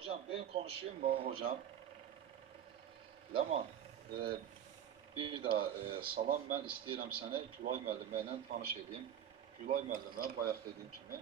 Hocam ben konuşayım mı hocam? Leman, e, bir daha e, salam mən istəyirəm səni Gülay müəllimə ilə tanış edeyim. Gülay müəllimə bayaq dediyim kimi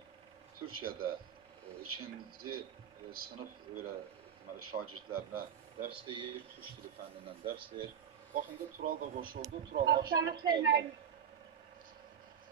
Türkiyədə e, ikinci e, sınıf öyrə deməli şagirdlərinə dərs deyir, türk dili fənnindən dərs deyir. Bax indi Tural da qoşuldu. Tural sevmem.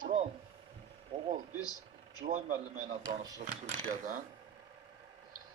Tural, oğul biz Gülay müəllimə ilə danışırıq Türkiyədən.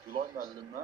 Gülay müəllimə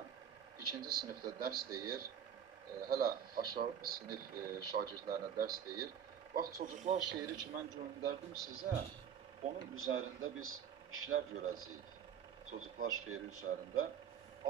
ikinci sinifdə dərs deyir. E, hələ aşağı sinif e, şagirdlərinə dərs deyir. Bax çocuklar şeiri ki mən göndərdim sizə. Onun üzərində biz işlər görəcəyik. Çocuklar şeiri üzərində.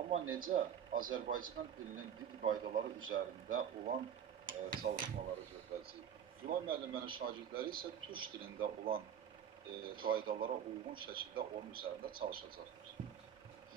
Amma necə Azərbaycan dilinin dil qaydaları üzərində olan e, çalışmaları görəcəyik. Gülay müəllimənin şagirdləri isə türk dilində olan e, qaydalara uyğun şəkildə onun üzərində çalışacaqlar.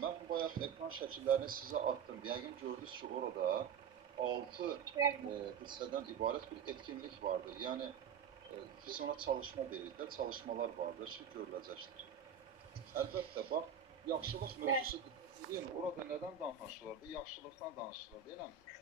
Mən bayaq ekran şəkillərini sizə attım. Yəqin gördünüz ki, orada 6 e, hissədən ibarət bir etkinlik vardır. Yəni e, biz ona çalışma deyirik də, çalışmalar vardır ki, görüləcəkdir. Əlbəttə, bax, yaxşılıq mövzusu deyin, orada nədən danışılırdı? Yaxşılıqdan danışılırdı, eləmi?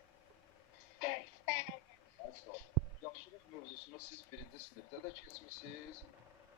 Əsla. Yaxşılıq mövzusunu siz birinci sinifdə də keçmisiniz,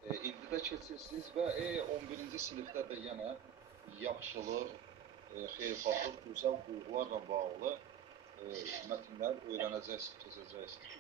e, indi də keçirsiniz və e, 11-ci sinifdə də yenə yaxşılıq, e, xeyirxahlıq, gözəl duyğularla bağlı e, mətnlər öyrənəcəksiniz, keçəcəksiniz.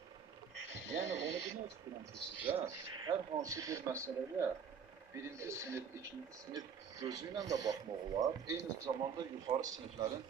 Yəni onu demək istəyirəm ki, sizə hər hansı bir məsələyə birinci sinif, ikinci sinif gözü ilə də baxmaq olar. Eyni zamanda yuxarı siniflərin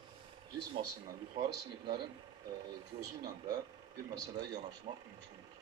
prizmasından, yuxarı siniflərin e, gözü ilə də bir məsələyə yanaşmaq mümkündür.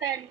Ben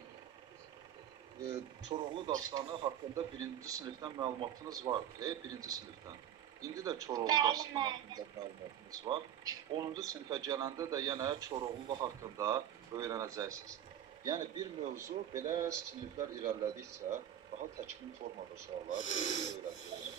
E, Koroğlu dastanı haqqında birinci sinifdən məlumatınız vardır, e, birinci sinifdən. İndi də Koroğlu Bəli, dastanı haqqında məlumatınız var. 10-cu sinifə gələndə də yenə Koroğlu haqqında öyrənəcəksiniz. Yəni bir mövzu belə siniflər irəlilədikcə daha təkmil formada uşaqlar öyrənir.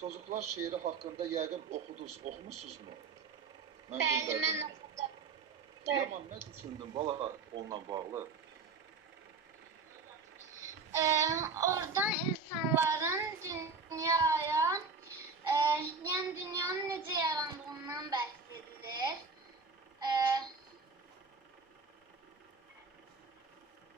Çocuklar şeiri haqqında yəqin oxudunuz, oxumusunuzmu? Mən hemen okudum. Ben Yaman nə düşündün bala onunla bağlı? Ee, oradan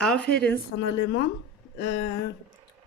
Aferin sana Leman. Ee,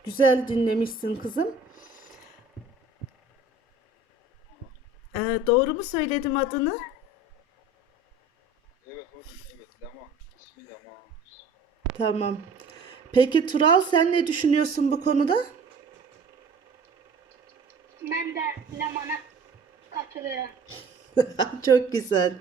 güzel dinlemişsin kızım. Ee, doğru mu söyledim adını? Evet hocam, evet. Leman. İsmi Leman. Tamam. Peki Tural sen ne düşünüyorsun bu konuda? ben de Leman'a katılıyorum. Çok güzel.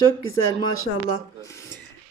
Çok güzel maşallah. Evet.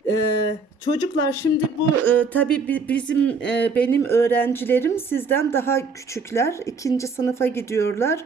Ee, çocuklar şimdi bu e, tabii bi- bizim e, benim öğrencilerim sizden daha küçükler. ikinci sınıfa gidiyorlar.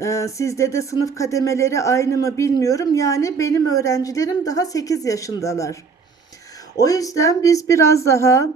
Ee, sizde de sınıf kademeleri aynı mı bilmiyorum. Yani benim öğrencilerim daha 8 yaşındalar. O yüzden biz biraz daha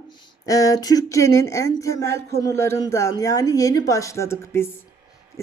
e, Türkçenin en temel konularından yani yeni başladık biz.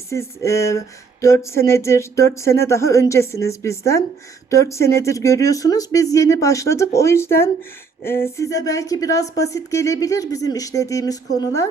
Siz e, 4 senedir, 4 sene daha öncesiniz bizden. 4 senedir görüyorsunuz. Biz yeni başladık. O yüzden e, size belki biraz basit gelebilir bizim işlediğimiz konular.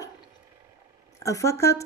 Fakat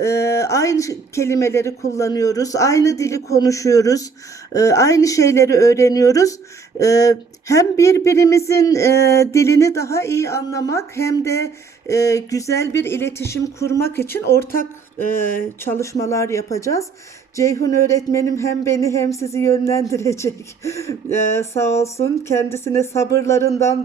e, aynı kelimeleri kullanıyoruz, aynı dili konuşuyoruz, e, aynı şeyleri öğreniyoruz. E, hem birbirimizin e, dilini daha iyi anlamak hem de e, güzel bir iletişim kurmak için ortak e, çalışmalar yapacağız. Ceyhun öğretmenim hem beni hem sizi yönlendirecek. E, sağ olsun. Kendisine sabırlarından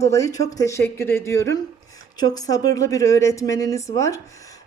dolayı çok teşekkür ediyorum. Çok sabırlı bir öğretmeniniz var.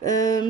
Ee,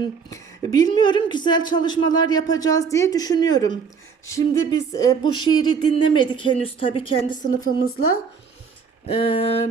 bilmiyorum güzel çalışmalar yapacağız diye düşünüyorum. Şimdi biz e, bu şiiri dinlemedik henüz tabii kendi sınıfımızla. Ee,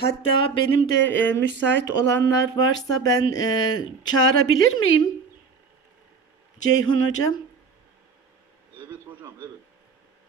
hatta benim de e, müsait olanlar varsa ben e, çağırabilir miyim? Ceyhun hocam. Evet hocam, evet.